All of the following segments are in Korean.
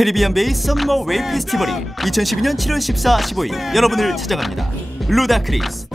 캐리비안 베이 Summer Wave Festival이 2012년 7월 14, 15일 여러분을 찾아갑니다. 루다크리스,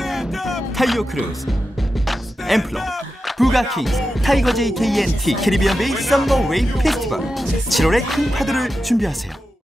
타이오 크루즈, 엠플로, 부가킹스, 타이거 JK and T 캐리비안 베이 Summer Wave Festival 7월의 큰 파도를 준비하세요.